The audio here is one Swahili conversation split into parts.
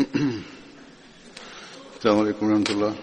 السلام عليكم ورحمة الله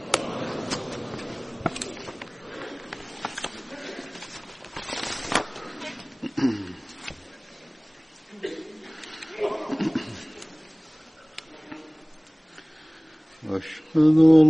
أشهد أن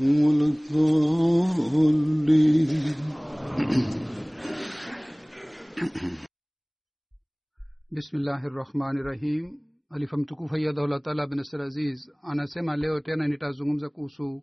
ولا الضالين bismillahi rahmani rahim alifa mtukufu ayadahullah taala bin nasir aziz anasema leo tena nitazungumza kuhusu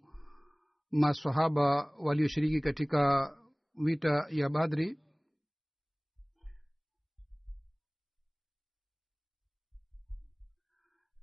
masahaba walioshiriki katika vita ya badri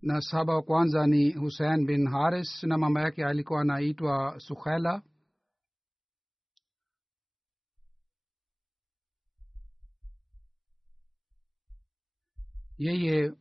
Na sahaba wa kwanza ni husein bin haris na mama yake alikuwa anaitwa sukhela yeye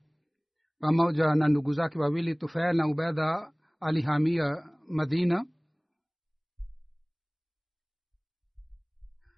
pamoja na ndugu zake wawili tufail na ubedha alihamia madina.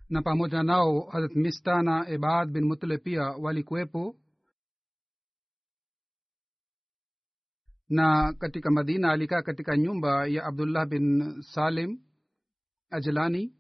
Na pamoja nao harat mista na ibad bin mutle pia walikuwepo na katika madina alikaa katika nyumba ya abdullah bin salim ajlani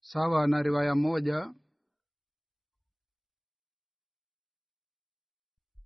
sawa na riwaya moja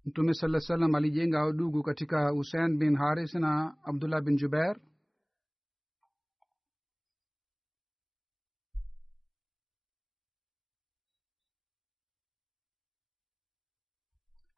mtume saa salam alijenga udugu katika husein bin haris na abdullah bin jubair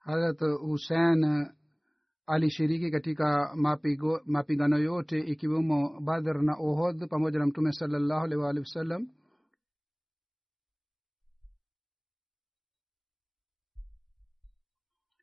harat husen alishiriki katika mapigano yote ikiwemo badr na ohod pamoja na mtume salallahu alaihi waalihi wasallam.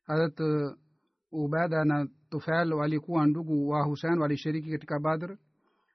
Harat ubada na tufail walikuwa ndugu wa husen walishiriki katika badr.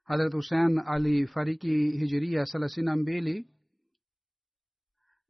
Harat husen alifariki hijiria thelathini na mbili.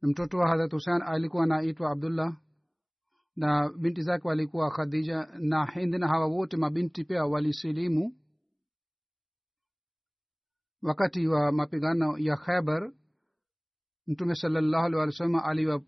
Mtoto wa harat husen alikuwa anaitwa abdullah na binti zake walikuwa khadija na hind na hawa wote mabinti pia walisilimu wakati wa mapigano ya khaibar mtume salallahu alih walih aliwa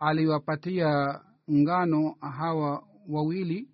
aliwapatia ngano hawa wawili.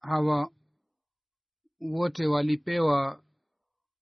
Hawa wote walipewa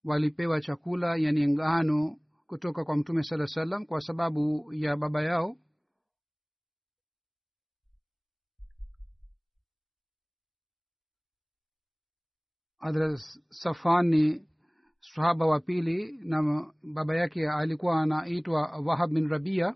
walipewa chakula yani ngano kutoka kwa mtume saa salam kwa sababu ya baba yao. Hadrat safan ni sahaba wa pili na baba yake alikuwa anaitwa wahab bin rabia.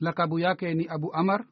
Lakabu yake ni abu amar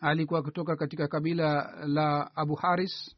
alikuwa kutoka katika kabila la abu haris.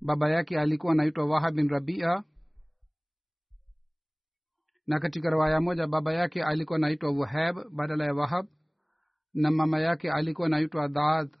Baba yake alikuwa anaitwa wahab bin rabia. Na katika riwaya moja baba yake alikuwa anaitwa wahab badala ya wahab na mama yake alikuwa anaitwa dhaadh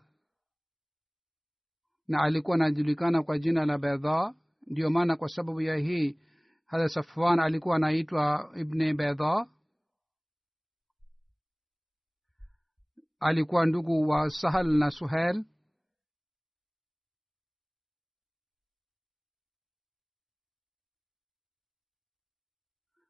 na alikuwa anajulikana kwa jina la bedha ndiyo maana kwa sababu ya hii hadha safwan alikuwa anaitwa ibne bedha alikuwa ndugu wa sahal na suhel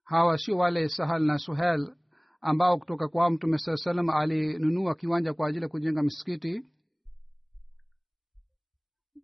hawa sio wale sahal na suhel ambao kutoka kwao mtume saa salam alinunua kiwanja kwa ajili ya kujenga msikiti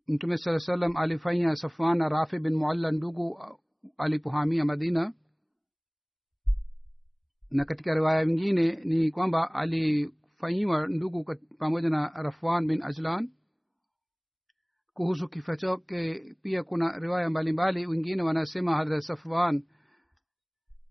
mtume saa salam alifanya safana rafi bin mualla ndugu alipohamia madina. Na katika riwaya nyingine ni kwamba alifanyiwa ndugu pamoja na rafwan bin ajlan. Kuhusu kifo chake pia kuna riwaya mbalimbali. Wengine wanasema hadrat safwan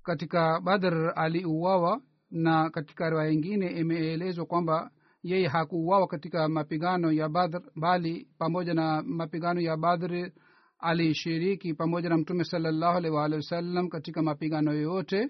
katika badr aliuawa na katika riwaya ingine imeelezwa kwamba yeye hakuuawa katika mapigano ya badr bali pamoja na mapigano ya badr alishiriki pamoja na mtume salallahu alaihi waalihi wasallam katika mapigano yoyote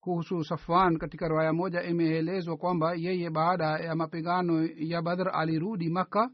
kuhusu safwan katika riwaya moja imeelezwa kwamba yeye baada ya mapigano ya badr alirudi makka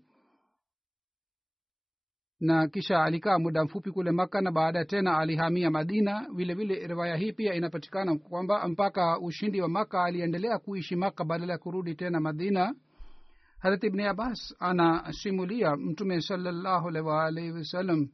na kisha alikaa muda mfupi kule makka na baadaye tena alihamia madina. Vile vile riwaya hii pia inapatikana kwamba mpaka ushindi wa makka aliendelea kuishi maka badala ya kurudi tena madina. Harat ibni abbas anasimulia mtume salallahu alaihi wasallam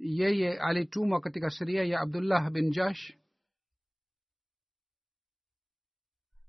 yeye alitumwa katika sheria ya abdullah bin jash.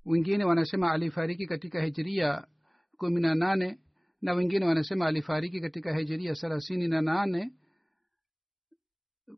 Wengine wanasema alifariki katika hijiria kumi na nane na wengine wanasema alifariki katika hijiria thelathini na nane.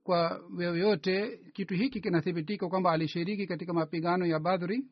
Kwa yoyote kitu hiki kinathibitika kwamba alishiriki katika mapigano ya badhri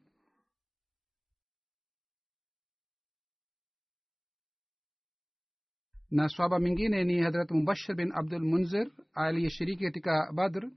na swaba mingine ni hadrat mubashir bin abdul munzir aliyeshiriki katika badr.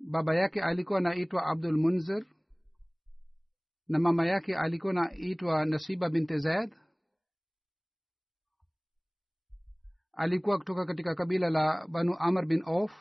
Baba yake alikuwa anaitwa abdul munzir na mama yake alikuwa naitwa nasiba binte zaid alikuwa kutoka katika kabila la banu amr bin auf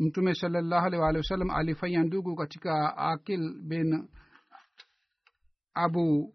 mtume salallahu alaihi waalihi wasallam alifanya ndugu katika akil bin abu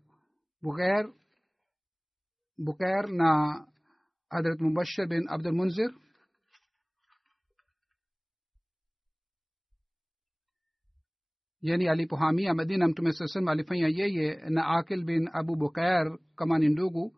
bukair bukair na hadrat mubashir bin abdul munzir. Yani alipohamia madina mtume saa salam alifanya yeye na akil bin abu bukair kama ni ndugu.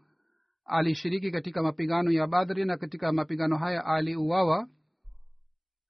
Alishiriki katika mapigano ya badri na katika mapigano haya aliuawa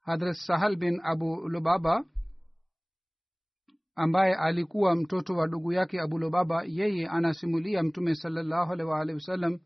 hadrat sahal bin abu lubaba ambaye alikuwa mtoto wa ndugu yake abu lubaba yeye anasimulia mtume salallahu alaihi waalihi wasallam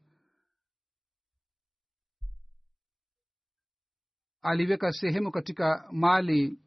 aliweka sehemu katika mali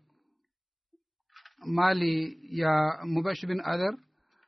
mali ya mubash bin adhar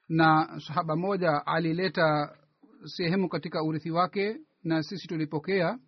na sahaba moja alileta sehemu katika urithi wake na sisi tulipokea.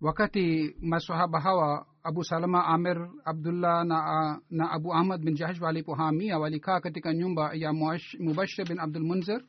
Wakati masahaba hawa abu salama amir abdullah na, na abu ahmad bin Jahsh walipohamia walikaa katika nyumba ya mubashir bin abdul munzir.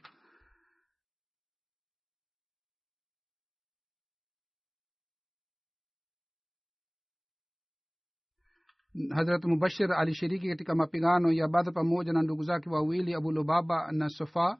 Hazrat mubashir alishiriki katika mapigano ya badr pamoja na ndugu zake wawili abu lubaba na sofa.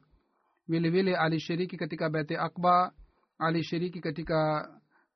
Vilevile vile alishiriki katika bete akba alishiriki katika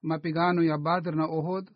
mapigano ya badr na ohod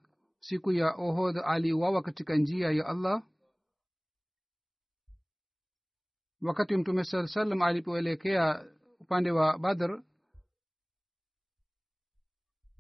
siku ya ohod aliuawa katika njia ya allah. Wakati mtume saa salam alipoelekea upande wa badr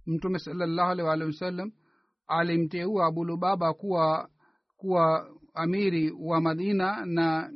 mtume salallahu alih waalihi wasallam alimteua abulubaba kuwa kuwa amiri wa madina na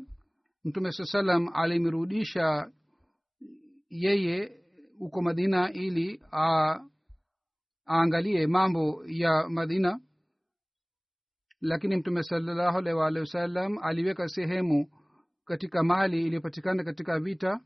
mtume saa salam alimrudisha yeye huko madina ili a, aangalie mambo ya madina. Lakini mtume salallahu alaihi waalihi wasallam aliweka sehemu katika mali iliyopatikana katika vita.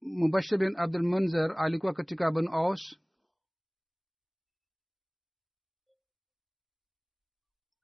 Mubashir bin abdul munzer alikuwa katika bn aus.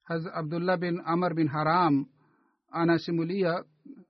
Haz abdullah bin amr bin haram anasimulia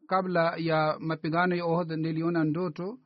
kabla ya mapigano ya ohd niliona ndoto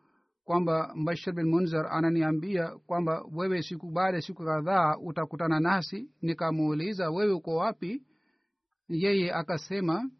kwamba mbashir bin munzar ananiambia kwamba wewe siku baada ya siku kadhaa utakutana nasi. Nikamuuliza wewe uko wapi? Yeye akasema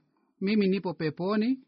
mimi nipo peponi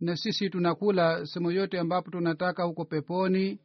na sisi tunakula sehemu yote ambapo tunataka huko peponi.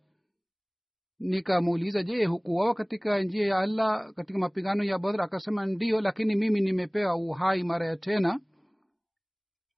Nikamuuliza je hukuwawa katika njia ya allah katika mapigano ya badr? Akasema ndio lakini mimi nimepewa uhai mara ya tena.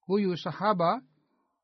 Huyu sahaba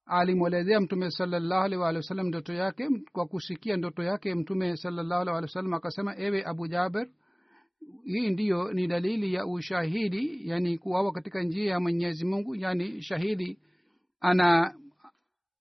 alimwelezea mtume salallahu alih walih wasallam ndoto yake kwa kusikia ndoto yake mtume salallahu walih wasallam akasema ewe abu jaber hii ndiyo ni dalili ya ushahidi yani kuwawa katika njia ya mwenyezi mungu yani shahidi ana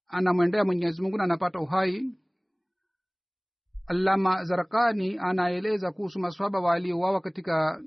anamwendea mwenyezi mungu na anapata uhai. Alama zarakani anaeleza kuhusu masahaba waliouawa katika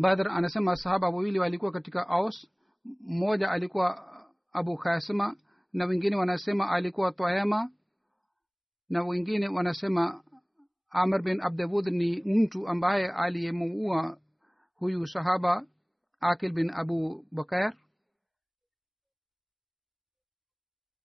badr anasema sahaba wawili walikuwa katika aus mmoja alikuwa abu khasma na wengine wanasema alikuwa twayama na wengine wanasema amr bin abdawud ni mtu ambaye aliyemuua huyu sahaba akil bin abu bakair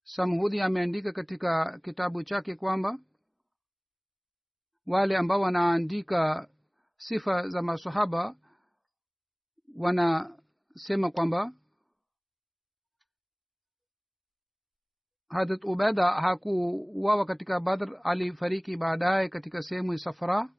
samhudhi ameandika katika kitabu chake kwamba wale ambao wanaandika sifa za masahaba wanasema kwamba hadrat ubeda hakuwawa katika badr alifariki baadaye katika sehemu ya safara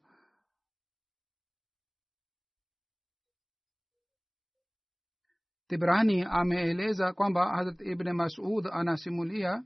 tibrani ameeleza kwamba hadrat ibne masud anasimulia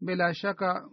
bila shaka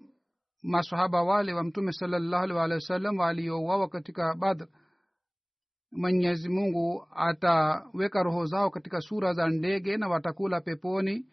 masahaba wale wa mtume salallahu alih walihi wasallam waliouawa katika badr mwenyezi mungu ataweka roho zao katika sura za ndege na watakula peponi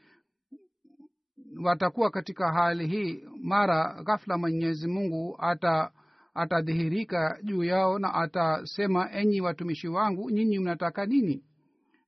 watakuwa katika hali hii mara ghafla mwenyezi mungu ata atadhihirika juu yao na atasema enyi watumishi wangu nyinyi mnataka nini?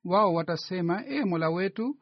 Wao watasema e mola wetu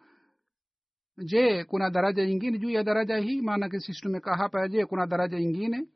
je kuna daraja nyingine juu ya daraja hii? Maanake sisi tumekaa hapa je kuna daraja nyingine?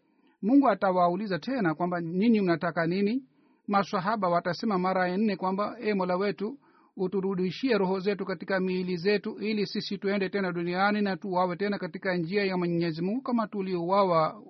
Mungu atawauliza tena kwamba nyinyi mnataka nini? Masahaba watasema mara ya nne kwamba e mola wetu uturudishie roho zetu katika miili zetu ili sisi tuende tena duniani na tuwawe tena katika njia ya mwenyezi mungu kama tuliowawa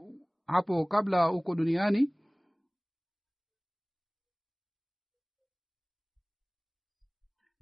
hapo kabla huko duniani.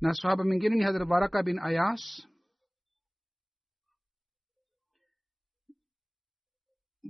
Na sahaba mwingine ni hadhrat baraka bin ayas.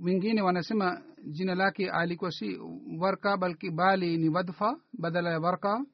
Wengine wanasema jina lake alikuwa si warka balki bali ni wadfa badala ya warka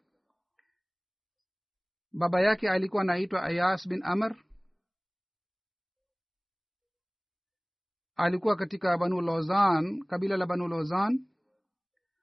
baba yake alikuwa anaitwa ayas bin amr. Alikuwa katika banu lozan kabila la banu lozan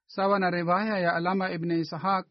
sawa na riwaya ya alama ibne ishaq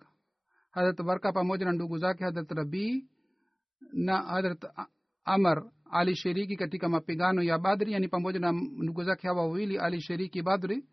hadrat warka pamoja na ndugu zake hadrat rabii na hadrat amr. Alishiriki katika mapigano ya badri yani pamoja na ndugu zake hawa wawili alishiriki badri.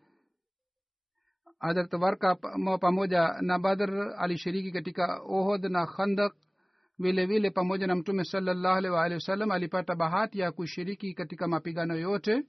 Hadrat warka pamoja na badr alishiriki katika ohod na khandak vile vile pamoja na mtume salallahu alaihi waalihi wasallam alipata bahati ya kushiriki katika mapigano yote.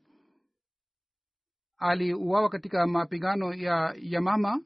Aliuawa katika mapigano ya yamama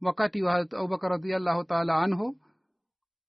wakati wa abubakar radiallahu taala anhu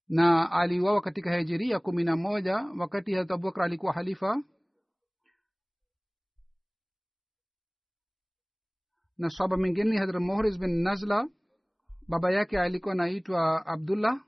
na aliuawa katika hijiria kumi na moja wakati harat abubakar alikuwa halifa na saba mingine hadrat mohris bin nazla baba yake alikuwa naitwa abdullah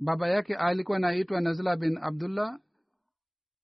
baba yake alikuwa anaitwa nazla bin abdullah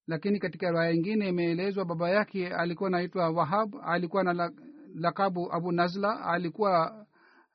lakini katika riwaya ingine imeelezwa baba yake alikuwa anaitwa wahab alikuwa na lakabu abu nazla alikuwa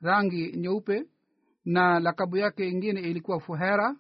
rangi nyeupe na lakabu yake ingine ilikuwa fuhera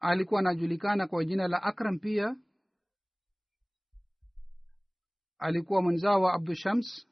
alikuwa anajulikana kwa jina la akram pia. Alikuwa mwenzao wa abdu shams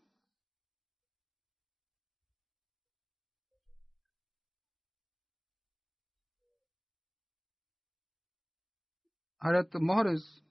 harat mohres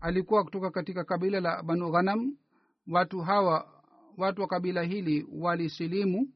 alikuwa kutoka katika kabila la banu ghanam. Watu hawa watu wa kabila hili walisilimu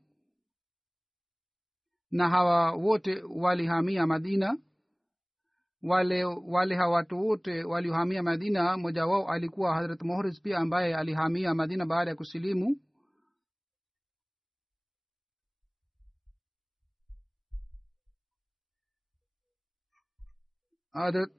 na hawa wote walihamia madina. Wale wale hawa watu wote waliohamia madina mmoja wao alikuwa hadrat mohris pia ambaye alihamia madina baada ya kusilimu hadrat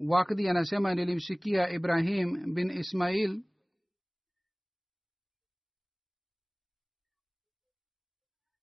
wakdi anasema nilimsikia ibrahim bin ismail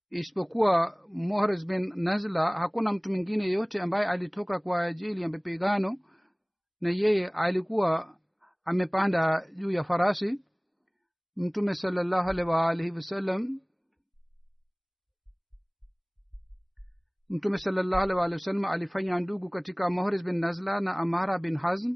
isipokuwa mohres bin nazla. Hakuna mtu mwingine yeyote ambaye alitoka kwa ajili ya mapigano na yeye alikuwa amepanda juu ya farasi. Mtume salallahu alaihi wasallam mtume salallahu alaihi waalihi wasallam alifanya ndugu katika mohris bin nazla na amara bin hazm.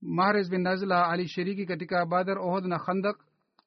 Mahres bin nazla alishiriki katika badar ohod na khandak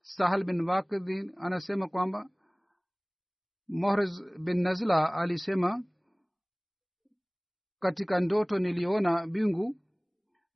sahal bin wakdin anasema kwamba mohres bin nazla alisema katika ndoto niliona bingu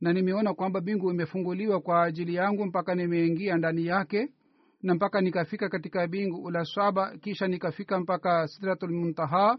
na nimeona kwamba bingu imefunguliwa kwa ajili yangu mpaka nimeingia ndani yake na mpaka nikafika katika bingu la saba kisha nikafika mpaka sidratulmuntaha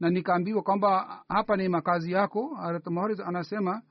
na nikaambiwa kwamba hapa ni makazi yako. Harat anasema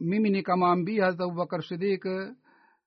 mimi nikamwambia harat abubakar sidik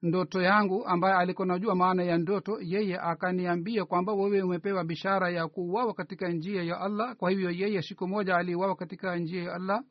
ndoto yangu ambaye alikuwa najua maana ya ndoto yeye akaniambia kwamba wewe umepewa bishara ya kuuawa katika njia ya allah. Kwa hivyo yeye siku moja aliuawa katika njia ya allah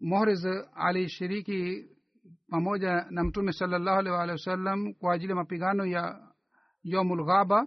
mohriz alishiriki pamoja na mtume salallahu alih waalihi wasallam kwa ajili ya mapigano ya yomul ghaba.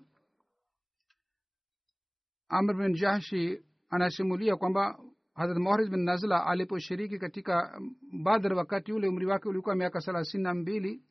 Amr bin jahshi anasimulia kwamba hadrat mohriz bin nazla aliposhiriki katika badr wakati ule umri wake ulikuwa miaka thelathini na mbili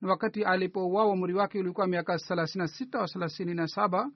na wakati alipouawa umri wake ulikuwa miaka thelathini na sita au thelathini na saba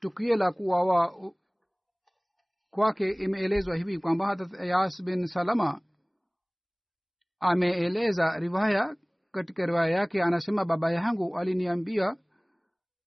tukio la kuwawa kwake imeelezwa hivi kwamba hadrat ayas bin salama ameeleza riwaya katika riwaya yake anasema baba yangu aliniambia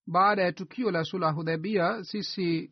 baada ya tukio la sula hudhabia sisi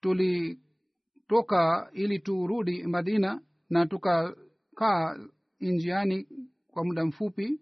tulitoka ili turudi madina na tukakaa njiani kwa muda mfupi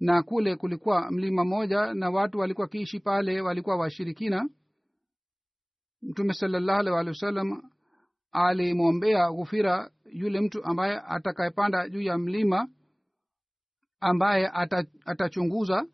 na kule kulikuwa mlima moja na watu walikuwa kiishi pale walikuwa washirikina mtume salallahu alih walih wasallam alimwombea ghufira yule mtu ambaye atakayepanda juu ya mlima ambaye atachunguza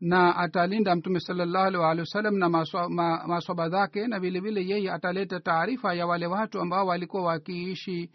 na atalinda mtume salallahu alih walih wasallam na maswaba ma, zake na vilevile vile yeye ataleta taarifa ya wale watu ambao walikuwa wakiishi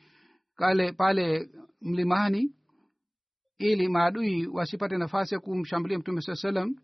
kale pale mlimani ili maadui wasipate nafasi ya kumshambulia mtume saa salam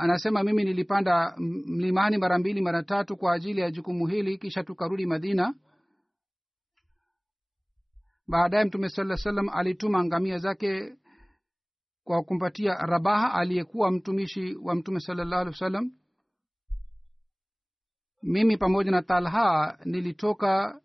anasema mimi nilipanda mlimani mara mbili mara tatu kwa ajili ya jukumu hili kisha tukarudi madina. Baadaye mtume saa salam alituma ngamia zake kwa kumpatia rabaha aliyekuwa mtumishi wa mtume salallahu alih wa sallam mimi pamoja na talha nilitoka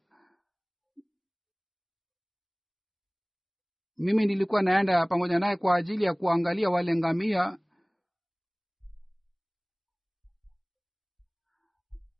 mimi nilikuwa naenda pamoja naye kwa ajili ya kuangalia wale ngamia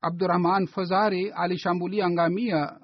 abdurahman fazari alishambulia ngamia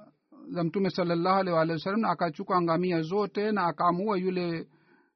za mtume salallahu alih wasallam akachukua ngamia zote na akaamua yule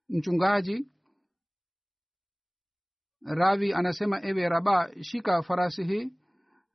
mchungaji ravi anasema ewe raba shika farasi hii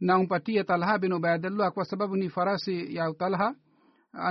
na umpatie talha bin ubaidullah kwa sababu ni farasi ya talha.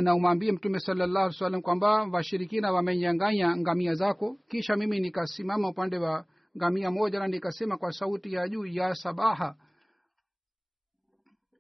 Na umwambie mtume salallahu alih salam kwamba washirikina wamenyanganya ngamia zako. Kisha mimi nikasimama upande wa ngamia moja na nikasema kwa sauti ya juu ya sabaha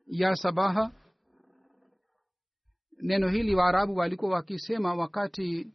ya sabaha. Neno hili waarabu walikuwa wakisema wakati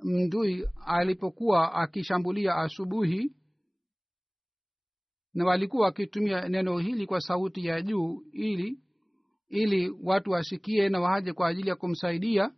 mdui alipokuwa akishambulia asubuhi na walikuwa wakitumia neno hili kwa sauti ya juu ili ili watu wasikie na waje kwa ajili ya kumsaidia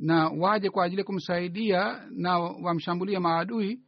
na waje kwa ajili ya kumsaidia na wamshambulia maadui.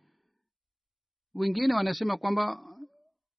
Wengine wanasema kwamba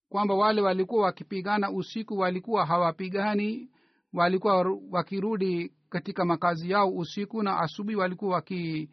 kwamba wale walikuwa wakipigana usiku walikuwa hawapigani walikuwa wakirudi katika makazi yao usiku na asubuhi walikuwa waki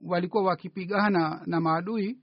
walikuwa wakipigana na maadui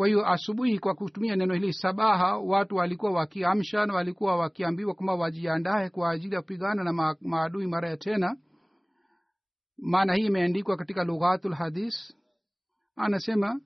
kwa hiyo asubuhi kwa kutumia neno hili sabaha watu walikuwa wakiamsha na walikuwa wakiambiwa kwamba wajiandae kwa ajili ya kupigana na ma, maadui mara ya tena. Maana hii imeandikwa katika lughatul hadis. Anasema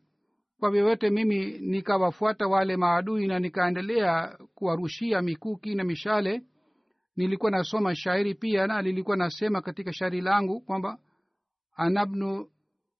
kwa vyovyote mimi nikawafuata wale maadui na nikaendelea kuwarushia mikuki na mishale nilikuwa nasoma shairi pia na lilikuwa nasema katika shairi langu kwamba anabnu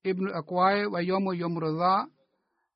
ibnu akwae wa yomo yomrodha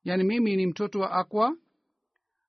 yaani mimi ni mtoto wa akwa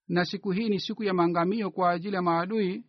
na siku hii ni siku ya maangamio kwa ajili ya maadui.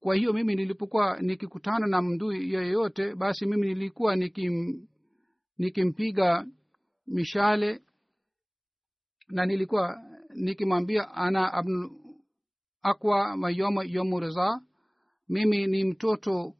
Kwa hiyo mimi nilipokuwa nikikutana na mdui yeyote basi mimi nilikuwa nikim, nikimpiga mishale na nilikuwa nikimwambia ana abnu akwa mayoma yomurza mimi ni mtoto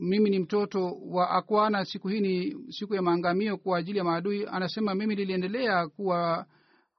mimi ni mtoto wa akwana siku hii ni siku ya maangamio kwa ajili ya maadui. Anasema mimi niliendelea kuwa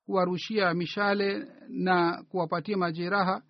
kuwarushia mishale na kuwapatia majeraha.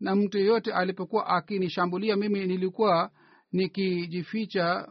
Na mtu yeyote alipokuwa akinishambulia mimi nilikuwa nikijificha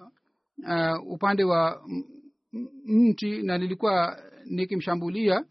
uh, upande wa mti na nilikuwa nikimshambulia.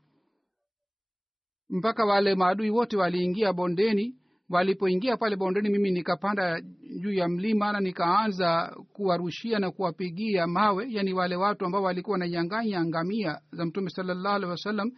Mpaka wale maadui wote waliingia bondeni walipoingia pale bondeni mimi nikapanda juu ya mlima na nikaanza kuwarushia na kuwapigia mawe yani wale watu ambao walikuwa wananyanganya ngamia za mtume salallahu alehi wasallam.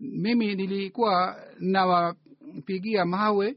Mimi nilikuwa nawapigia mawe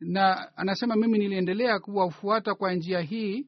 na anasema mimi niliendelea kuwafuata kwa njia hii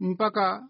mpaka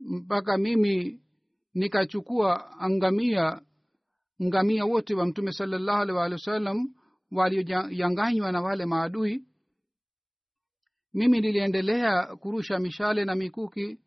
mpaka mimi nikachukua ngamia ngamia wote wa mtume salallahu alih waalihi wasallam walioyanganywa na wale maadui mimi niliendelea kurusha mishale na mikuki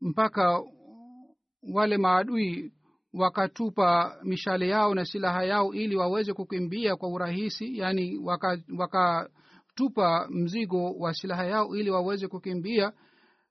mpaka wale maadui wakatupa mishale yao na silaha yao ili waweze kukimbia kwa urahisi yaani wakatupa waka mzigo wa silaha yao ili waweze kukimbia.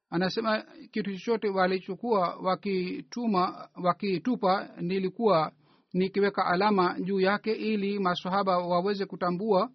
Anasema kitu chochote walichokuwa wakituma wakitupa nilikuwa nikiweka alama juu yake ili masahaba waweze kutambua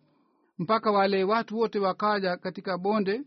mpaka wale watu wote wakaja katika bonde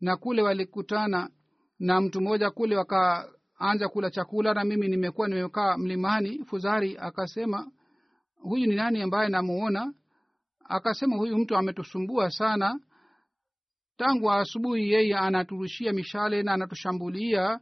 na kule walikutana na mtu mmoja kule wakaanza kula chakula na mimi nimekuwa nimekaa mlimani fuzari akasema huyu ni nani ambaye namuona? Akasema huyu mtu ametusumbua sana. Tangu asubuhi yeye anaturushia mishale na anatushambulia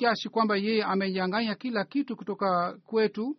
kiasi kwamba yeye amenyanganya kila kitu kutoka kwetu.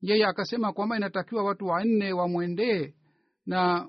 Yeye akasema kwamba inatakiwa watu wanne wamwendee na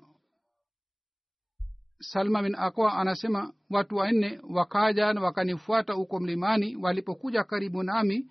salma bin akwa anasema watu wanne wakaja na wakanifuata huko mlimani. Walipokuja karibu nami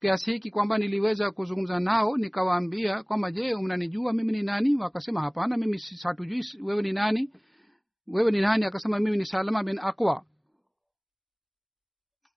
kiasi hiki kwamba niliweza kuzungumza nao nikawaambia kwamba je mnanijua mimi ni nani? Wakasema hapana mimi hatujui wewe ni nani. Wewe ni nani? Akasema mimi ni salama bin akwa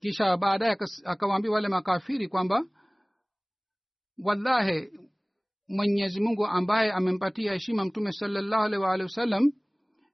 kisha baadaye akawaambia wale makafiri kwamba wallahi mwenyezi mungu ambaye amempatia heshima mtume salallahu alaihi waalihi wasallam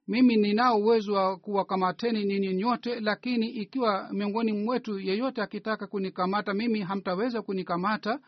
mimi ninao uwezo wa kuwakamateni ninyi nyote lakini ikiwa miongoni mwetu yeyote akitaka kunikamata mimi hamtaweza kunikamata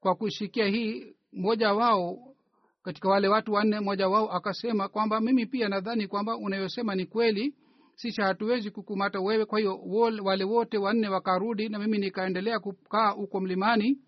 kwa kusikia hii. Mmoja wao katika wale watu wanne mmoja wao akasema kwamba mimi pia nadhani kwamba unayosema ni kweli sisi hatuwezi kukumata wewe. Kwa hiyo wale wote wanne wakarudi na mimi nikaendelea kukaa huko mlimani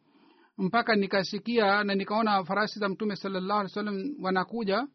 mpaka nikasikia na nikaona farasi za mtume salallahu alih wasallam wanakuja.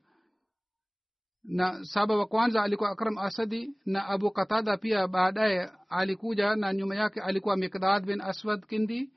Na saba wa kwanza alikuwa akram asadi na abu katada pia baadaye alikuja na nyuma yake alikuwa mikdad bin aswad kindi.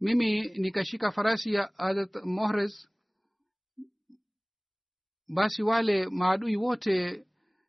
Mimi nikashika farasi ya harat mohres basi wale maadui wote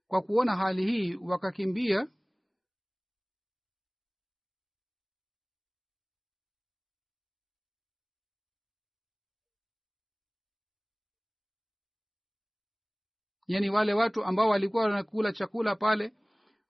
kwa kuona hali hii wakakimbia. Yaani wale watu ambao walikuwa wanakula chakula pale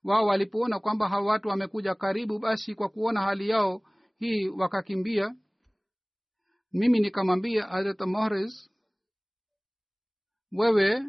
wao walipoona kwamba hawa watu wamekuja karibu basi kwa kuona hali yao hii wakakimbia. Mimi nikamwambia harat mohres wewe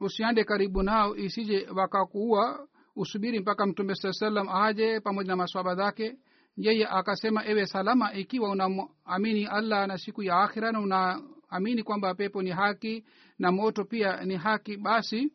usiande karibu nao isije wakakuua usubiri mpaka mtume saa salam aje pamoja na maswaba zake. Yeye akasema ewe salama ikiwa unaamini allah na siku ya akhira na unaamini kwamba pepo ni haki na moto pia ni haki basi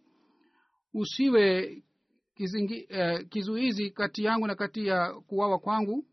usiwe kizingi, eh, kizuizi kati yangu na kati ya kuwawa kwangu.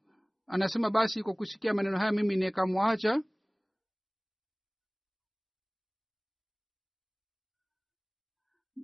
Anasema basi kwa kusikia maneno haya mimi nikamwacha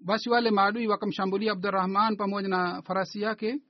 basi wale maadui wakamshambulia abdurahman pamoja na farasi yake.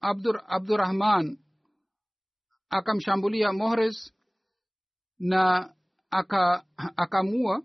Abdur abdurahman akamshambulia mohres na aka akamua.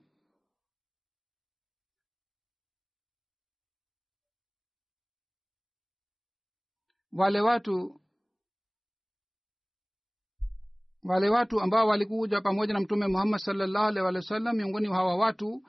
Wale watu wale watu ambao walikuja pamoja na mtume muhammad salllahu alih walih wa sallam miongoni mwa hawa watu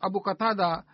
abu katada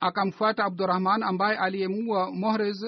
akamfuata abdurahman ambaye aliyemua mohrez.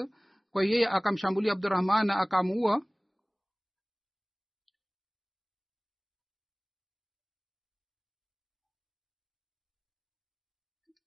Kwa yeye akamshambulia abdurahman na akamuua.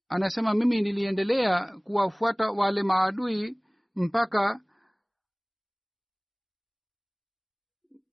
Anasema mimi niliendelea kuwafuata wale maadui mpaka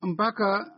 mpaka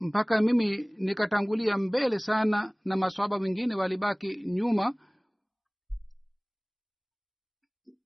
mpaka mimi nikatangulia mbele sana na maswaba wengine walibaki nyuma.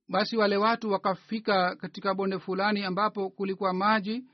Basi wale watu wakafika katika bonde fulani ambapo kulikuwa maji.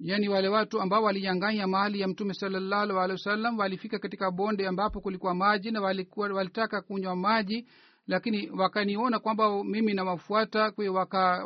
Yaani wale watu ambao walinyanganya mali ya mtume salallahu alehi wasallam walifika katika bonde ambapo kulikuwa maji na walikuwa walitaka kunywa maji lakini wakaniona kwamba mimi nawafuata kwa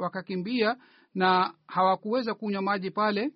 wakakimbia waka na hawakuweza kunywa maji pale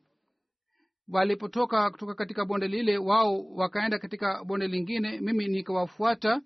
walipotoka kutoka katika bonde lile wao wakaenda katika bonde lingine. Mimi nikawafuata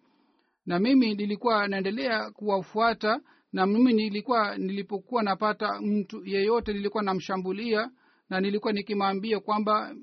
na mimi nilikuwa naendelea kuwafuata na mimi nilikuwa nilipokuwa napata mtu yeyote nilikuwa namshambulia na nilikuwa nikimwambia kwamba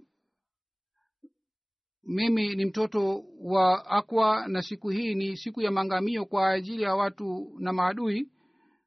mimi ni mtoto wa akwa na siku hii ni siku ya maangamio kwa ajili ya watu na maadui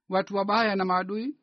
watu wabaya na maadui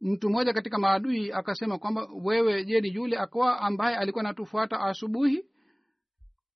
mtu mmoja katika maadui akasema kwamba wewe je ni yule akwa ambaye alikuwa anatufuata asubuhi?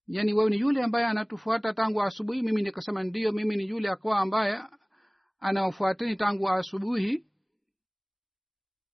Yaani wewe ni yule ambaye anatufuata tangu asubuhi? Mimi nikasema ndiyo mimi ni yule akwa ambaye anaofuateni tangu asubuhi.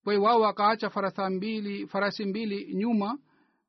Kwa hiyo wao wakaacha farasa mbili farasi mbili nyuma.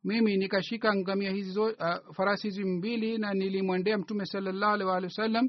Mimi nikashika ngamia hizi uh, farasi hizi mbili na nilimwendea mtume salallahu alih wa sallam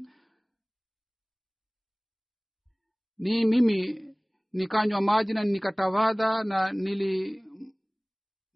ni mimi nikanywa maji na nikatawadha na nili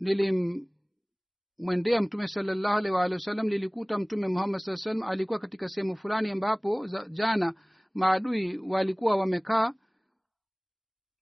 nilimwendea mtume salallahu alih waalihi wasallam nilikuta mtume muhammad saa salam alikuwa katika sehemu fulani ambapo jana maadui walikuwa wamekaa.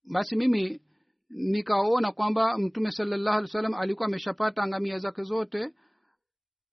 Basi mimi nikaona kwamba mtume salallahu alih salam alikuwa ameshapata ngamia zake zote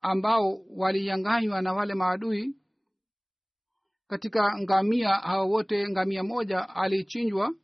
ambao walinyanganywa na wale maadui. Katika ngamia hao wote ngamia moja alichinjwa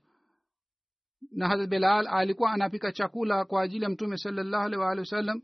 na hazrat bilal alikuwa anapika chakula kwa ajili ya mtume salallahu alih waalihi wasallam.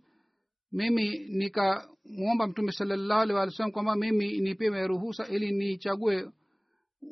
Mimi nikamwomba mtume salallahu alih waalihi wasallam kwamba mimi nipewe ruhusa ili nichague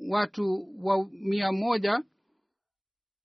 watu wa mia moja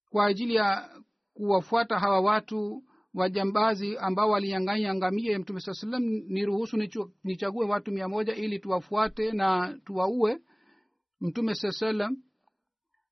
kwa ajili ya kuwafuata hawa watu wajambazi ambao walinyang'anya ngamia ya mtume saa salam niruhusu nichague watu mia moja ili tuwafuate na tuwaue mtume saa salam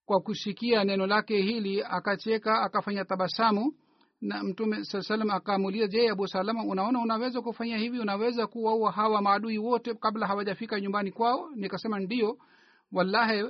kwa kusikia neno lake hili akacheka akafanya tabasamu. Na mtume saa salam akaamulia je abu salama unaona unaweza kufanya hivi? Unaweza kuwaua hawa maadui wote kabla hawajafika nyumbani kwao? Nikasema ndio wallahi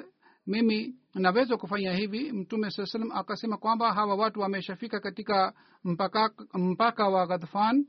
mimi naweza kufanya hivi. Mtume saa salam akasema kwamba hawa watu wameshafika katika mpaka, mpaka wa ghadfan.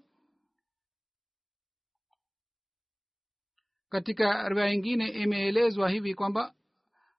Katika riwaya ingine imeelezwa hivi kwamba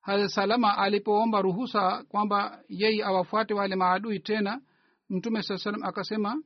hazrat salama alipoomba ruhusa kwamba yeye awafuate wale maadui tena mtume saa salam akasema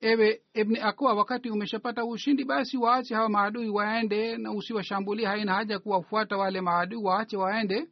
ewe ibni akwa wakati umeshapata ushindi basi waache hawa maadui waende na usiwashambulia haina haja kuwafuata wale maadui waache waende.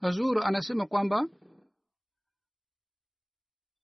Hazur anasema kwamba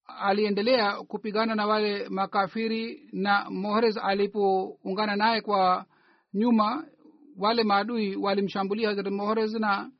aliendelea kupigana na wale makafiri na mohrez alipoungana naye kwa nyuma wale maadui walimshambulia hazrat mohrez na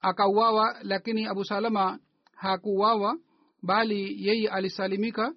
akauawa lakini abu salama hakuuawa bali yeye alisalimika.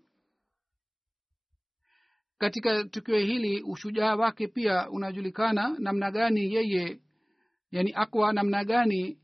Katika tukio hili ushujaa wake pia unajulikana namna gani yeye yani akwa namna gani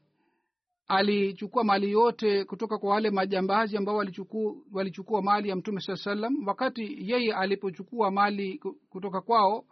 alichukua mali yote kutoka kwa wale majambazi ambao walichukua, walichukua mali ya mtume saa salam wakati yeye alipochukua mali kutoka kwao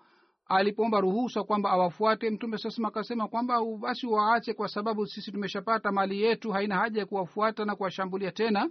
alipoomba ruhusa kwamba awafuate mtume saa salam akasema kwamba basi waache kwa sababu sisi tumeshapata mali yetu haina haja ya kuwafuata na kuwashambulia tena.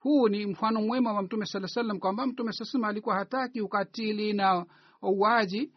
Huu ni mfano mwema wa mtume saa salam kwamba mtume saa salam alikuwa hataki ukatili na uwaji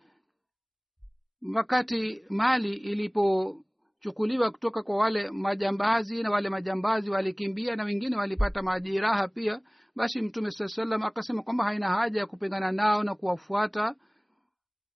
wakati mali ilipochukuliwa kutoka kwa wale majambazi na wale majambazi walikimbia na wengine walipata majiraha pia. Basi mtume saa salam akasema kwamba haina haja ya kupingana nao na kuwafuata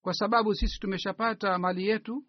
kwa sababu sisi tumeshapata mali yetu.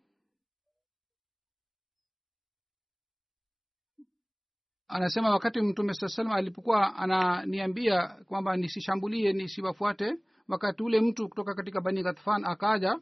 Anasema wakati mtume saa salam alipokuwa ananiambia kwamba nisishambulie nisiwafuate wakati ule mtu kutoka katika bani ghatfan akaja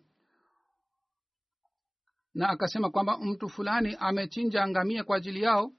na akasema kwamba mtu fulani amechinja ngamia kwa ajili yao.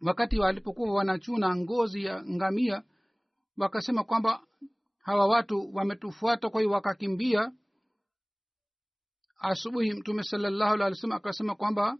Wakati walipokuwa wanachuna ngozi ya ngamia wakasema kwamba hawa watu wametufuata kwa hiyo wakakimbia asubuhi mtume salallahu alih wa sallam akasema kwamba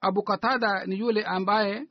abu katada ni yule ambaye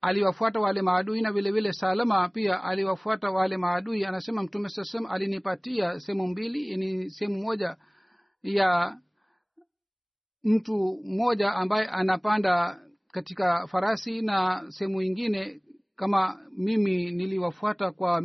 aliwafuata wale maadui na vile vile salama pia aliwafuata wale maadui. Anasema mtume saa salam alinipatia sehemu mbili ni sehemu moja ya mtu mmoja ambaye anapanda katika farasi na sehemu ingine kama mimi niliwafuata kwa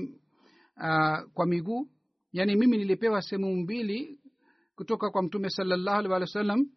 uh, kwa miguu yaani mimi nilipewa sehemu mbili kutoka kwa mtume salallahu alih walih wa sallam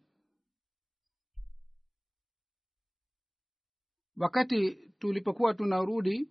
wakati tulipokuwa tunarudi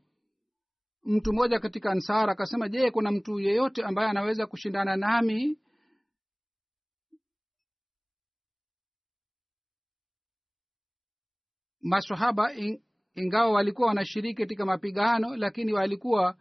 mtu mmoja katika ansar akasema je kuna mtu yeyote ambaye anaweza kushindana nami? Masahaba ingawa walikuwa wanashiriki katika mapigano lakini walikuwa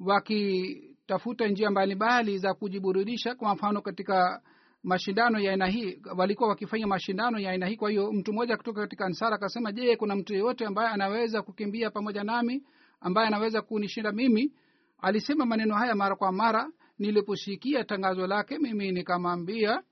wakitafuta njia mbalimbali za kujiburudisha. Kwa mfano katika mashindano ya aina hii walikuwa wakifanya mashindano ya aina hii. Kwa hiyo mtu mmoja kutoka katika ansara akasema je kuna mtu yeyote ambaye anaweza kukimbia pamoja nami ambaye anaweza kunishinda mimi? Alisema maneno haya mara kwa mara niliposikia tangazo lake mimi nikamwambia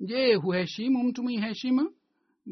je huheshimu mtu mwenye heshima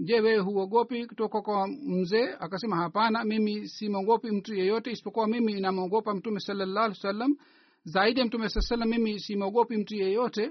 je wewe huogopi kutoka kwa mzee? Akasema hapana mimi simwogopi mtu yeyote isipokuwa mimi namwogopa mtume salallahu alih wasallam. Zaidi ya mtume saa salam mimi simwogopi mtu yeyote.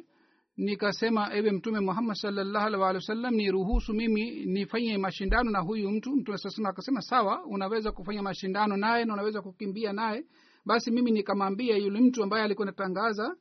Nikasema ewe mtume muhammad salallahu alih walih wasallam ni ruhusu mimi nifanye mashindano na huyu mtu. Mtume saa salam akasema sawa unaweza kufanya mashindano naye na unaweza kukimbia naye. Basi mimi nikamwambia yule mtu ambaye alikuwa natangaza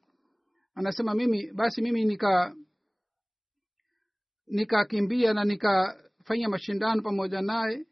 anasema mimi basi mimi nika nikakimbia na nikafanya mashindano pamoja naye.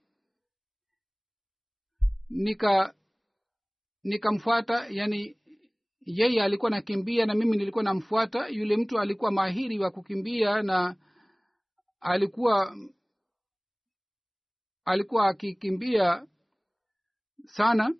Nika nikamfuata yani yeye alikuwa nakimbia na mimi nilikuwa namfuata. Yule mtu alikuwa mahiri wa kukimbia na alikuwa alikuwa akikimbia sana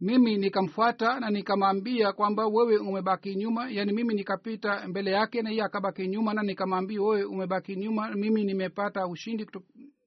mimi nikamfuata na nikamwambia kwamba wewe umebaki nyuma yaani mimi nikapita mbele yake na iye akabaki nyuma na nikamwambia wewe umebaki nyuma mimi nimepata ushindi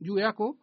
juu yako.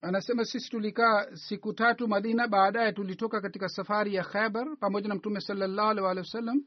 Anasema sisi tulikaa siku tatu madina baadaye tulitoka katika safari ya khaibar pamoja na mtume salallahu alih walih wasallam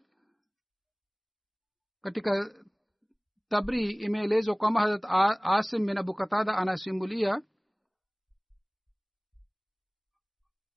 katika tabri imeelezwa kwamba harat asim bin abu katada anasimulia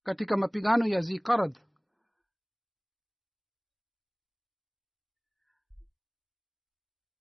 katika mapigano ya zikaradh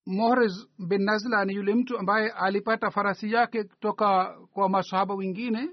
mohrez bin nazla ni yule mtu ambaye alipata farasi yake kutoka kwa masahaba wengine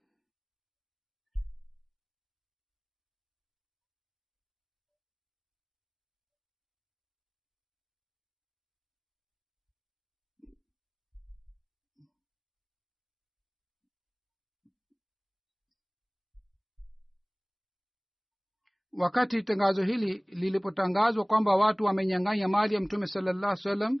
wakati tangazo hili lilipotangazwa kwamba watu wamenyang'anya mali ya mtume salallah salam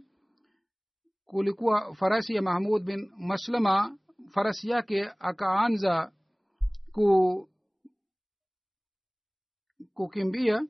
kulikuwa farasi ya mahmud bin maslama. Farasi yake akaanza ku kukimbia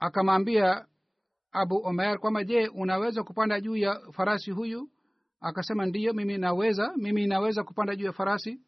akamwambia abu omer kwamba je unaweza kupanda juu ya farasi huyu? Akasema ndiyo mimi naweza mimi naweza kupanda juu ya farasi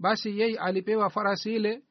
basi yeye alipewa farasi ile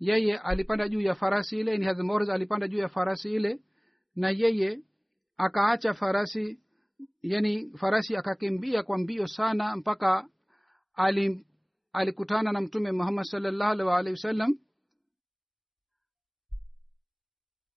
yeye alipanda juu ya farasi ile ni hadhmorz alipanda juu ya farasi ile na yeye akaacha farasi yani farasi akakimbia kwa mbio sana mpaka ali, alikutana na mtume muhammad salllahu alih wasallam.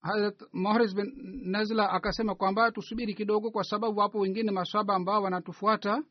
Harat mohris bin nazla akasema kwamba tusubiri kidogo kwa sababu wapo wengine maswaba ambao wanatufuata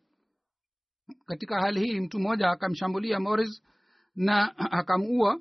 katika hali hii mtu mmoja akamshambulia moris na akamua.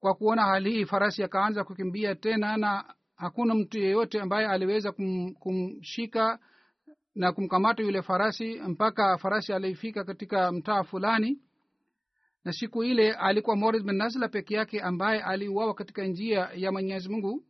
Kwa kuona hali hii farasi akaanza kukimbia tena na hakuna mtu yeyote ambaye aliweza kum, kumshika na kumkamata yule farasi mpaka farasi alifika katika mtaa fulani. Na siku ile alikuwa moris bin nasla peke yake ambaye aliuawa katika njia ya mwenyezi mungu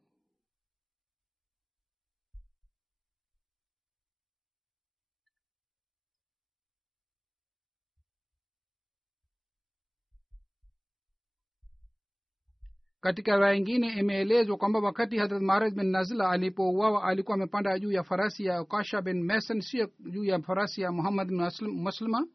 katika raya ingine imeelezwa kwamba wakati hadrat marid bin nazla alipouawa alikuwa amepanda juu ya farasi ya ukasha bin mesan sio juu ya farasi ya muhammad bin maslima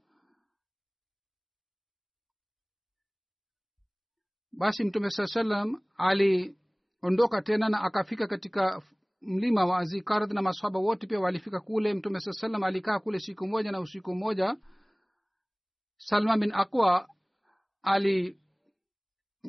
basi mtume saa salam aliondoka tena na akafika katika mlima wa zikardh na masahaba wote pia walifika kule. Mtume saa salam alikaa kule siku moja na usiku moja salma bin aqwa ali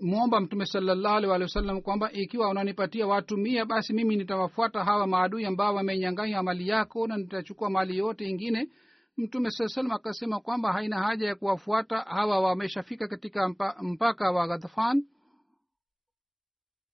mwomba mtume salallahu alih wasallam kwamba ikiwa unanipatia watu mia basi mimi nitawafuata hawa maadui ambao wamenyanganya mali yako na nitachukua mali yote ingine. Mtume saa salam akasema kwamba haina haja ya kuwafuata hawa wameshafika katika mpa, mpaka wa ghadhafan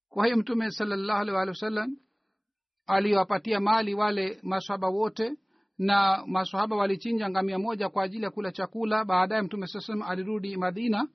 kwa hiyo mtume salallahu alih wasallam aliwapatia mali wale masahaba wote na masahaba walichinja ngamia moja kwa ajili ya kula chakula. Baadaye mtume saa salam alirudi madina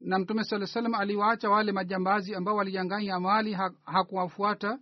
na mtume saa salam aliwaacha wale majambazi ambao walinyanganya mali hakuwafuata.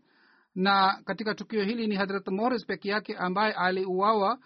Na katika tukio hili ni hadrat moris peke yake ambaye aliuawa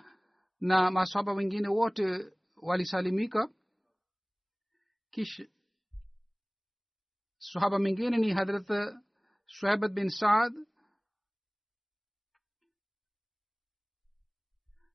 na masahaba wengine wote walisalimika. Kisha sahaba mwingine ni hadrat shuabat bin saad.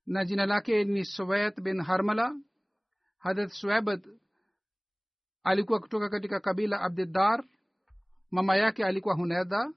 Na jina lake ni suwait bin harmala. Hadrat shuabat alikuwa kutoka katika kabila abdiddar mama yake alikuwa hunedha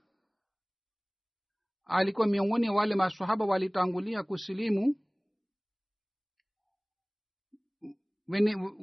alikuwa miongoni wa wale masahaba walitangulia kusilimu.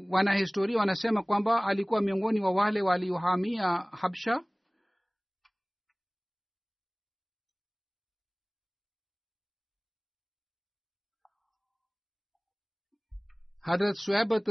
Wanahistoria wanasema kwamba alikuwa miongoni wa wale waliohamia habsha. Hadrat swebat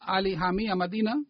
alihamia madina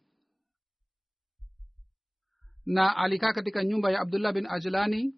na alikaa katika nyumba ya abdullah bin ajlani.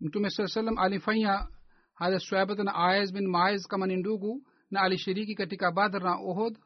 Mtume saa salam alifanya hadrat shuabat na ais bin maiz kama ni ndugu na alishiriki katika badr na uhud.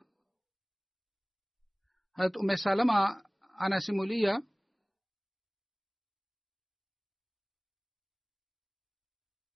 Harat ume salama anasimulia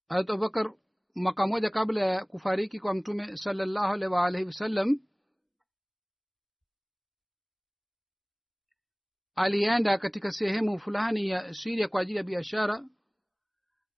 harat abubakar mwaka moja kabla ya kufariki kwa mtume salallahu alaihi waalihi wasallam alienda katika sehemu fulani ya siria kwa ajili ya biashara.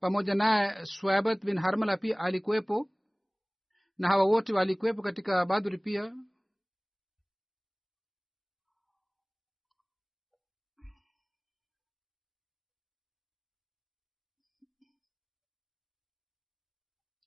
Pamoja naye swabat bin harmala pia alikuwepo na hawa wote walikuwepo katika badri pia.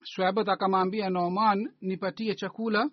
Swabat akamwambia noman nipatie chakula.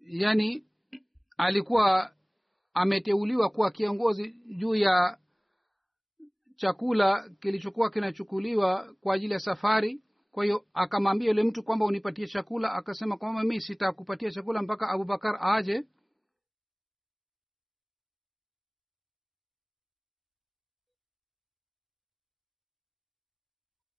Yani alikuwa ameteuliwa kuwa kiongozi juu ya chakula kilichokuwa kinachukuliwa kwa ajili ya safari. Kwa hiyo akamwambia yule mtu kwamba unipatie chakula. Akasema kwamba mi sitakupatia chakula mpaka abubakar aje.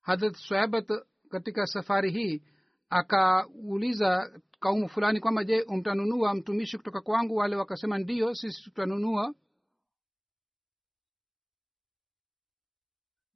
Hadrat swabat katika safari hii akauliza kaumu fulani kwamba je mtanunua mtumishi kutoka kwangu? Wale wakasema ndiyo sisi tutanunua.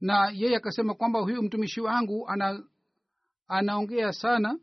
Na yeye akasema kwamba huyu mtumishi wangu ana anaongea sana.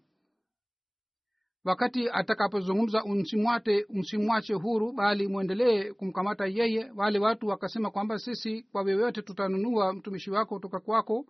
Wakati atakapozungumza msimwate msimwache huru bali mwendelee kumkamata yeye. Wale watu wakasema kwamba sisi kwa vyovyote tutanunua mtumishi wako kutoka kwako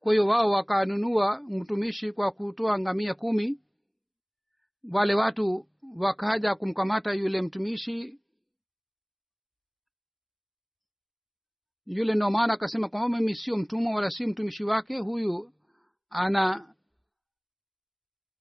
kwa hiyo wao wakanunua mtumishi kwa kutoa ngamia kumi. Wale watu wakaja kumkamata yule mtumishi. Yule noman akasema kwamba mimi sio mtumwa wala sio mtumishi wake. Huyu ana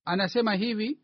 anasema hivi.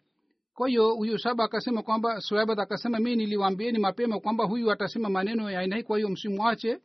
Kwa hiyo huyu saba akasema kwamba suabat akasema mi niliwambieni mapema kwamba huyu atasema maneno ya aina hii kwa hiyo msimwache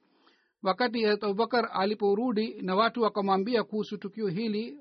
wakati abubakar aliporudi na watu wakamwambia kuhusu tukio hili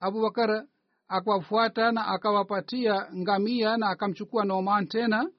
abubakar akawafuata na akawapatia ngamia na akamchukua noman tena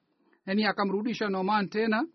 yani akamrudisha noman tena.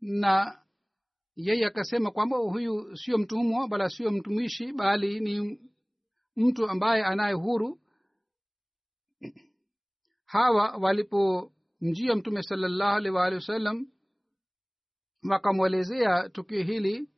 Na yeye akasema kwamba huyu sio mtumwa bala sio mtumishi bali ni mtu ambaye anaye huru. Hawa walipomjia mtume salallahu alaihi waalihi wasallam wakamwelezea tukio hili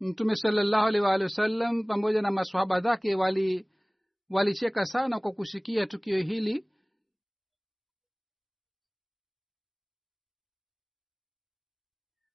mtume salallahu alaihi waalihi wasallam pamoja na masahaba zake wali walicheka sana kwa kusikia tukio hili.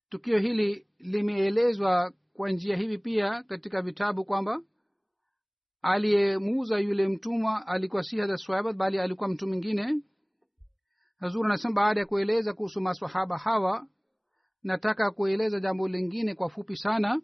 Tukio hili limeelezwa kwa njia hivi pia katika vitabu kwamba aliyemuuza yule mtumwa alikuwa si hadha swabat bali alikuwa mtu mwingine hazur anasema baada ya kueleza kuhusu masahaba hawa nataka kueleza jambo lingine kwa fupi sana.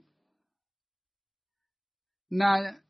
Na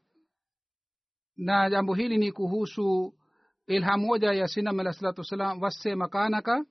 na jambo hili ni kuhusu ilham moja ya sinam alah salatu wassalam wasse makanaka.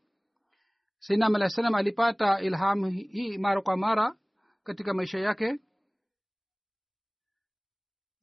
Sinam alah salam alipata ilham hii mara kwa mara katika maisha yake.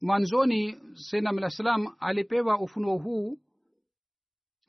Mwanzoni sinam alah salam alipewa ufunuo huu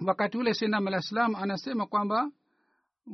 wakati ule sinam alah salam anasema kwamba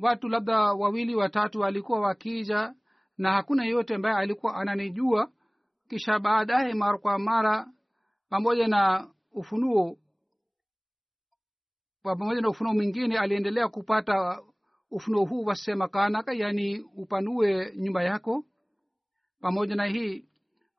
watu labda wawili watatu walikuwa wakija na hakuna yeyote ambaye alikuwa ananijua. Kisha baadaye mara kwa mara pamoja na ufunuo pamoja na ufunuo mwingine aliendelea kupata ufunuo huu wasema kanaka yaani upanue nyumba yako. Pamoja na hii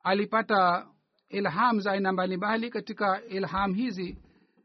alipata ilham za aina mbalimbali katika ilham hizi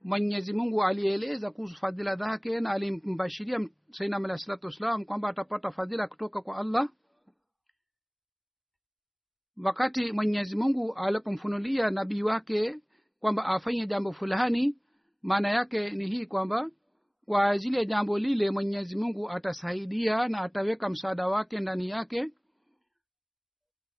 mwenyezi mungu alieleza kuhusu fadhila zake na alimbashiria sainam alahi salatu wassalam kwamba atapata fadhila kutoka kwa allah. Wakati mwenyezi mungu alipomfunulia nabii wake kwamba afanye jambo fulani maana yake ni hii kwamba kwa ajili ya jambo lile mwenyezi mungu atasaidia na ataweka msaada wake ndani yake.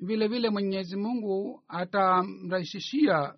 Vile vile mwenyezi mungu atamrahisishia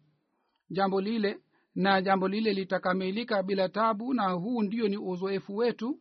jambo lile na jambo lile litakamilika bila tabu na huu ndio ni uzoefu wetu.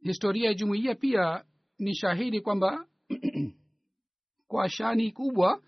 Historia ya jumuiya pia ni shahidi kwamba kwa shani kubwa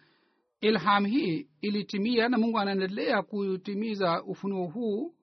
ilham hii ilitimia na mungu anaendelea kutimiza ufunuo huu.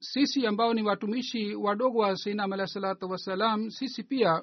Sisi ambao ni watumishi wadogo wa sainam alah salatu wassalam sisi pia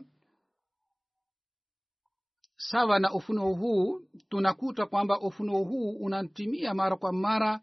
sawa na ufunuo huu tunakuta kwamba ufunuo huu unatimia mara kwa mara.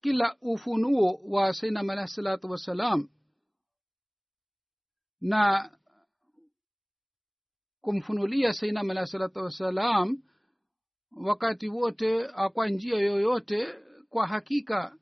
Kila ufunuo wa sainam alahi salatu wassalam. Na kumfunulia sainam alahi salatu wassalam wakati wote kwa njia yoyote kwa hakika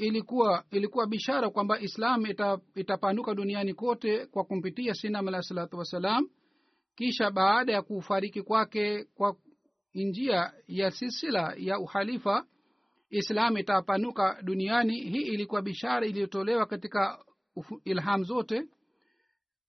ilikuwa ilikuwa bishara kwamba islam ita, itapanuka duniani kote kwa kumpitia sinam alahi salatu wassalam. Kisha baada ya kufariki kwake kwa njia ya silsila ya uhalifa islam itapanuka duniani. Hii ilikuwa bishara iliyotolewa katika ilham zote.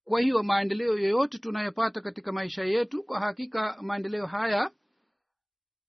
Kwa hiyo maendeleo yoyote tunayopata katika maisha yetu kwa hakika maendeleo haya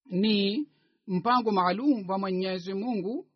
ni mpango maalum wa mwenyezi mungu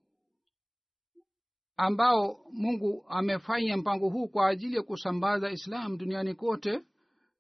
ambao mungu amefanya mpango huu kwa ajili ya kusambaza islam duniani kote.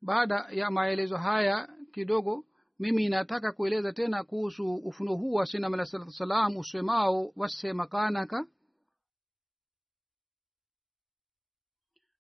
Baada ya maelezo haya kidogo mimi nataka kueleza tena kuhusu ufuno huu wa sinam alah salatu wassalam usemao wasemakanaka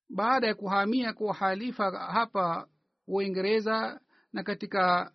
baada ya kuhamia kwa halifa hapa uingereza na katika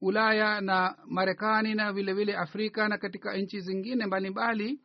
ulaya na marekani na vile vile afrika na katika nchi zingine mbalimbali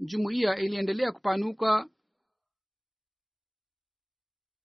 jumuiya iliendelea kupanuka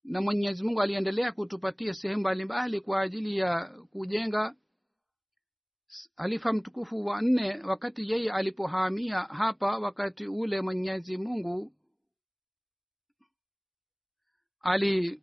na mwenyezi mungu aliendelea kutupatia sehemu mbalimbali kwa ajili ya kujenga halifa mtukufu wa nne wakati yeye alipohamia hapa wakati ule mwenyezi mungu ali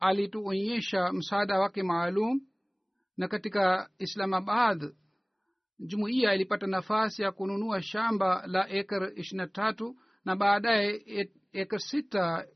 alituonyesha msaada wake maalum. Na katika islamabad jumuiya ilipata nafasi ya kununua shamba la ekar ishirina tatu na baadaye ekar sita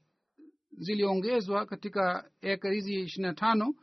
ziliongezwa katika ekar hizi ishirina tano.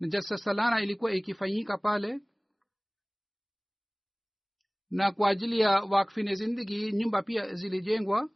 Na jasa salana ilikuwa ikifanyika pale na kwa ajili ya wakfine zindigi nyumba pia zilijengwa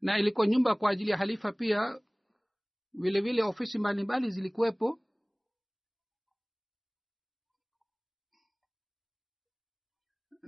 na ilikuwa nyumba kwa ajili ya halifa pia. Vilevile vile ofisi mbalimbali zilikuwepo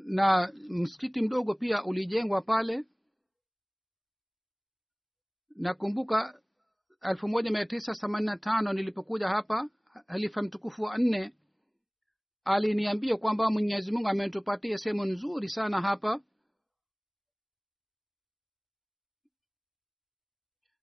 na msikiti mdogo pia ulijengwa pale. Nakumbuka elfu moja mia tisa themanini na tano nilipokuja hapa halifa mtukufu wa nne aliniambia kwamba mwenyezi mungu ametupatia sehemu nzuri sana hapa.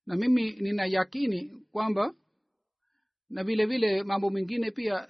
Na mimi nina yakini kwamba na vile vile mambo mengine pia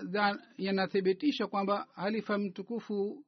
yanathibitisha kwamba halifa mtukufu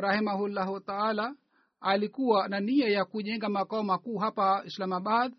rahimahullahu taala alikuwa na nia ya kujenga makao makuu hapa islamabad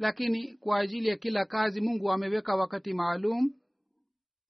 lakini kwa ajili ya kila kazi mungu ameweka wakati maalum.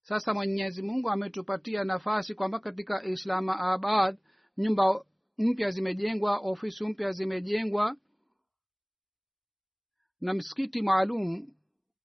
Sasa mwenyezi mungu ametupatia nafasi kwamba katika islamabad nyumba mpya zimejengwa ofisi mpya zimejengwa na msikiti maalum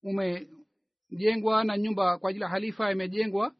umejengwa na nyumba kwa ajili ya halifa imejengwa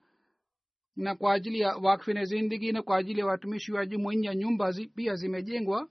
na kwa ajili ya wakfine zindigi na kwa ajili ya watumishi wa jumuiya nyumba zi, pia zimejengwa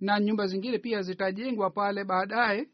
na nyumba zingine pia zitajengwa pale baadaye.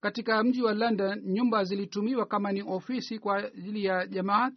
Katika mji wa london nyumba zilitumiwa kama ni ofisi kwa ajili ya jamaat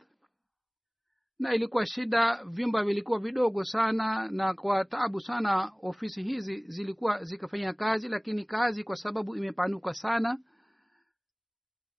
na ilikuwa shida vyumba vilikuwa vidogo sana na kwa tabu sana ofisi hizi zilikuwa zikafanya kazi lakini kazi kwa sababu imepanuka sana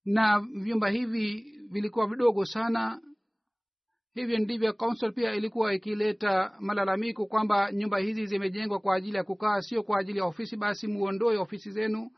na vyumba hivi vilikuwa vidogo sana. Hivyo ndivyo council pia ilikuwa ikileta malalamiko kwamba nyumba hizi zimejengwa kwa ajili ya kukaa sio kwa ajili ya ofisi. Basi muondoe ofisi zenu.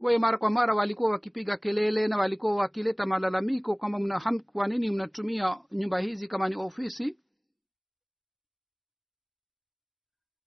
Waye mara kwa mara walikuwa wakipiga kelele na walikuwa wakileta malalamiko kwamba kwa nini mnatumia nyumba hizi kama ni ofisi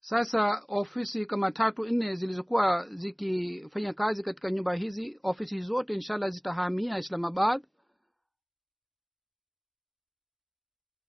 sasa ofisi kama tatu nne zilizokuwa zikifanya kazi katika nyumba hizi ofisi zote inshallah zitahamia islamabad.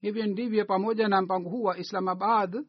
Hivyo ndivyo pamoja na mpango huu wa islamabad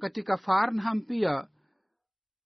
katika farnham pia.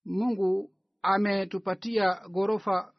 Mungu ametupatia ghorofa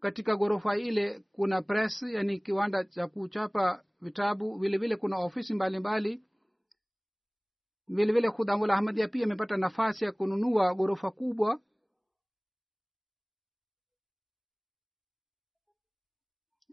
katika ghorofa ile kuna press yani kiwanda cha kuchapa vitabu. Vile vile kuna ofisi mbalimbali vile vile khudamul ahmadia pia imepata nafasi ya kununua ghorofa kubwa.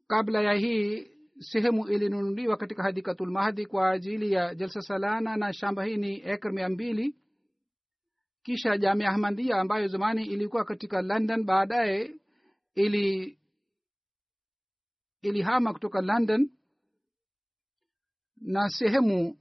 Kabla ya hii sehemu ilinunuliwa katika hadikatul mahdi kwa ajili ya jalsa salana na shamba hii ni ekr mia mbili. Kisha jamia ahmadia ambayo zamani ilikuwa katika london baadaye ili ilihama kutoka london. Na sehemu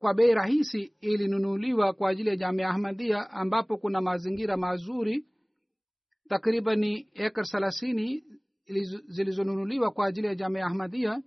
kwa bei rahisi ilinunuliwa kwa ajili ya jamia ahmadia ambapo kuna mazingira mazuri takribani ekar thelathini zilizonunuliwa kwa ajili ya jamia ahmadia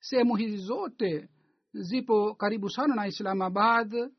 sehemu hizi zote zipo karibu sana na islamabad.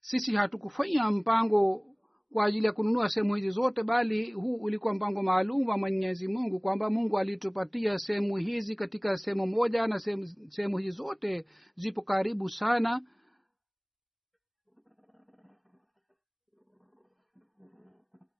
Sisi hatukufanya mpango kwa ajili ya kununua sehemu hizi zote bali huu ulikuwa mpango maalum wa mwenyezi mungu kwamba mungu alitupatia sehemu hizi katika sehemu moja na sehemu hizi zote zipo karibu sana.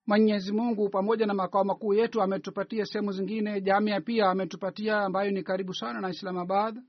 Mwenyezi mungu pamoja na makao makuu yetu ametupatia sehemu zingine jamia pia ametupatia ambayo ni karibu sana na islamabad.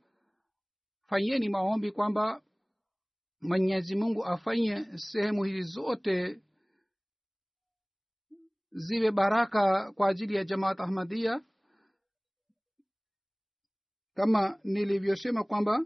Fanyeni maombi kwamba mwenyezi mungu afanye sehemu hizi zote ziwe baraka kwa ajili ya jamaat ahmadia kama nilivyosema kwamba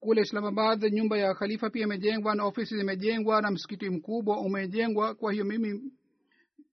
kule islamabad nyumba ya khalifa pia imejengwa na ofisi zimejengwa na msikiti mkubwa umejengwa. Kwa hiyo mimi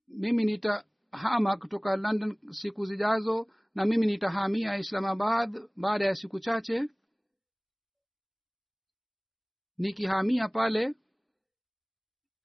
mimi nitahama kutoka london siku zijazo na mimi nitahamia islamabad baada ya siku chache. Nikihamia pale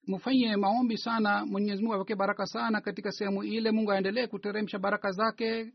mfanye maombi sana mwenyezi mungu aweke baraka sana katika sehemu ile mungu aendelee kuteremsha baraka zake.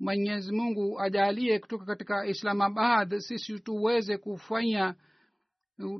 Mwenyezi mungu ajalie kutoka katika islamabad sisi tuweze kufanya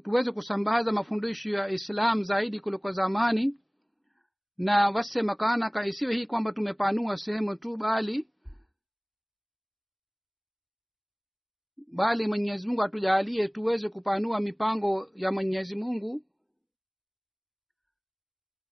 tuweze kusambaza mafundisho ya islam zaidi kuliko zamani. Na wase makanaka isiwe hii kwamba tumepanua sehemu tu bali bali mwenyezi mungu atujalie tuweze kupanua mipango ya mwenyezi mungu.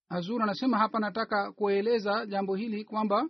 Azur anasema hapa nataka kueleza jambo hili kwamba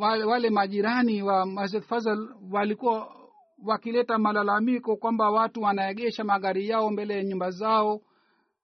wale, wale majirani wa masjid fazal walikuwa wakileta malalamiko kwamba watu wanaegesha magari yao mbele ya nyumba zao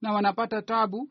na wanapata tabu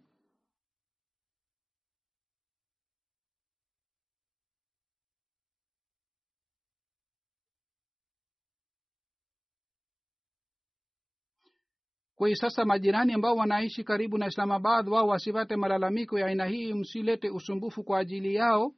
kwa hiyo sasa majirani ambao wanaishi karibu na islamabad wao wasipate malalamiko ya aina hii msilete usumbufu kwa ajili yao.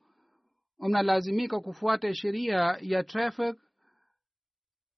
Mnalazimika kufuata sheria ya traffic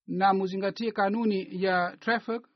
na muzingatie kanuni ya traffic.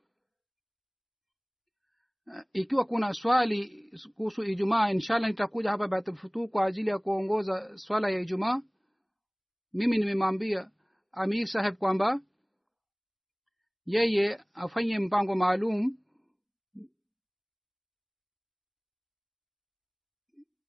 Ikiwa kuna swali kuhusu ijumaa inshallah nitakuja hapa batfutu kwa ajili ya kuongoza swala ya ijumaa. Mimi nimemwambia amir saheb kwamba yeye afanye mpango maalum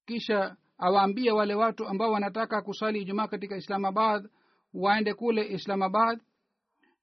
kisha awaambie wale watu ambao wanataka kusali ijumaa katika islamabad waende kule islamabad.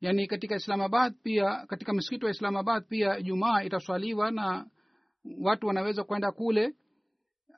Yani katika islamabad pia katika msikiti wa islamabad pia jumaa itaswaliwa na watu wanaweza kwenda kule.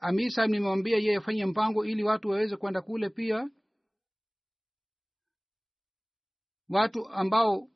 Amir sahib yeye afanye mpango ili watu waweze kwenda kule pia. Watu ambao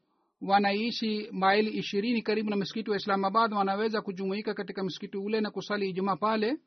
wanaishi maili ishirini karibu na msikiti wa islamabad wanaweza kujumuika katika msikiti ule na kusali ijumaa pale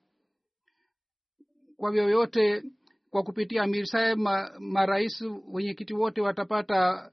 kwa vyoyote kwa kupitia amir saheb ma, marais wenyekiti wote watapata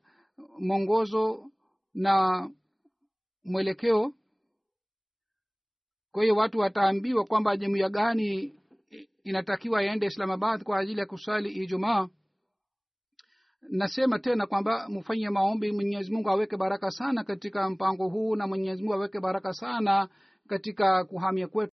mwongozo na mwelekeo. Kwa hiyo watu wataambiwa kwamba jumuiya gani inatakiwa iende islamabad kwa ajili ya kusali ijumaa nasema tena kwamba mfanye maombi mwenyezi mungu aweke baraka sana katika mpango huu na mwenyezi mungu aweke baraka sana katika kuhamia kwetu